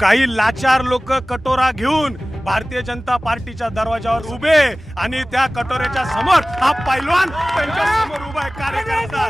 काही लाचार लोक कटोरा घेऊन भारतीय जनता पार्टीच्या दरवाजावर उभे आणि त्या कटोऱ्याच्या समोर हा पैलवान त्यांच्यासमोर उभा आहे कार्यकर्ता.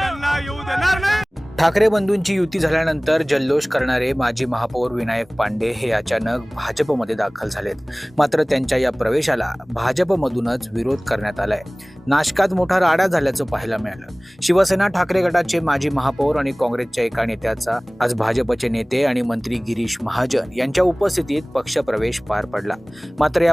त्यांना येऊ देणार नाही. ठाकरे बंधूंची युती झाल्यानंतर जल्लोष करणारे माजी महापौर विनायक पांडे हे अचानक भाजपमध्ये दाखल झालेत. मात्र त्यांच्या या प्रवेशाला भाजपमधूनच विरोध करण्यात आलाय. नाशकात मोठा राडा झाल्याचं पाहायला मिळालं. शिवसेना ठाकरे गटाचे माजी महापौर आणि काँग्रेसच्या एका नेत्याचा आज भाजपचे नेते आणि मंत्री गिरीश महाजन यांच्या उपस्थितीत पक्षप्रवेश पार पडला. मात्र या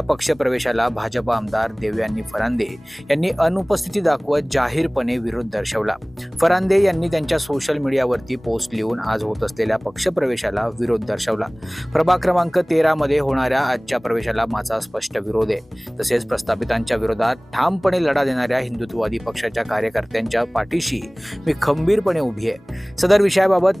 पक्षप्रवेशाला भाजप आमदार देवयानी फरांदे यांनी अनुपस्थिती दाखवत जाहीरपणे विरोध दर्शवला. फरांदे यांनी त्यांच्या सोशल मीडिया मीडियावरती पोस्ट लिहून आज होत असलेल्या पक्षप्रवेशाला विरोध दर्शवला. प्रभाग क्रमांक तेरा मध्ये होणाऱ्या आजच्या प्रवेशाला माझा स्पष्ट विरोध आहे. तसेच प्रस्थापितांच्या विरोधात ठामपणे लढा देणाऱ्या हिंदुत्ववादी पक्षाच्या कार्यकर्त्यांच्या पाठीशी मी खंबीरपणे उभी आहे. सदर विषयाबाबत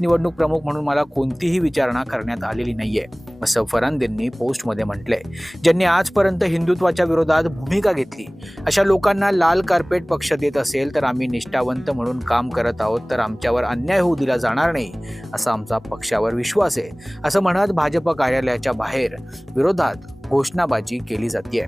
निवडणूक प्रमुख म्हणून मला कोणतीही विचारणा करण्यात आलेली नाहीये. असं फरांदेंनी पोस्टमध्ये म्हटलंय. ज्यांनी आजपर्यंत हिंदुत्वाच्या विरोधात भूमिका घेतली. अशा लोकांना लाल कार्पेट पक्ष देत असेल तर आम्ही निष्ठावंत म्हणून काम करत आहोत तर आमच्यावर अन्याय होऊ दिला जाणार नाही असा आमचा पक्षावर विश्वास आहे असं म्हणत भाजप कार्यालयाच्या बाहेर विरोधात घोषणाबाजी केली जाते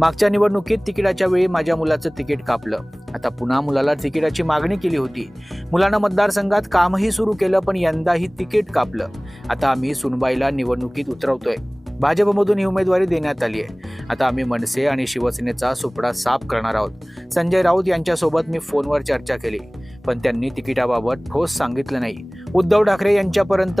मागच्या निवडणुकीत तिकिटाच्या वेळी माझ्या मुलाचं तिकीट कापलं. आता पुन्हा मुलाला तिकिटाची मागणी केली होती. मुलानं मतदारसंघात कामही सुरू केलं पण यंदाही तिकीट कापलं. आता आम्ही सुनबाईला निवडणुकीत उतरवतोय. भाजपमधून ही उमेदवारी देण्यात आली आहे. आता आम्ही मनसे आणि शिवसेनेचा सुपडा साफ करणार आहोत. संजय राऊत यांच्यासोबत मी फोनवर चर्चा केली पण त्यांनी तिकिटाबाबत ठोस सांगितलं नाही. उद्धव ठाकरे यांच्यापर्यंत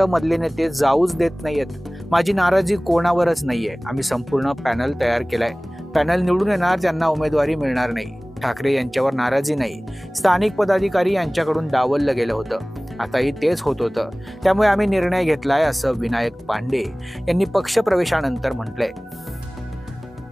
मधले नेते जाऊच देत नाहीयेत. माझी नाराजी कोणावरच नाहीये. आम्ही संपूर्ण पॅनल तयार केलाय. पॅनल निवडून येणार त्यांना उमेदवारी मिळणार नाही. ठाकरे यांच्यावर नाराजी नाही. स्थानिक पदाधिकारी यांच्याकडून डावललं गेलं होतं. आताही तेच होत होतं. त्यामुळे आम्ही निर्णय घेतलाय असं विनायक पांडे यांनी पक्षप्रवेशानंतर म्हटलंय.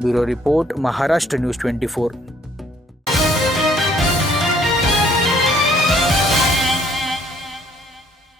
Bureau report Maharashtra news twenty four.